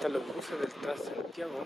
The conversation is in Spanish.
están los buses del Transantiago.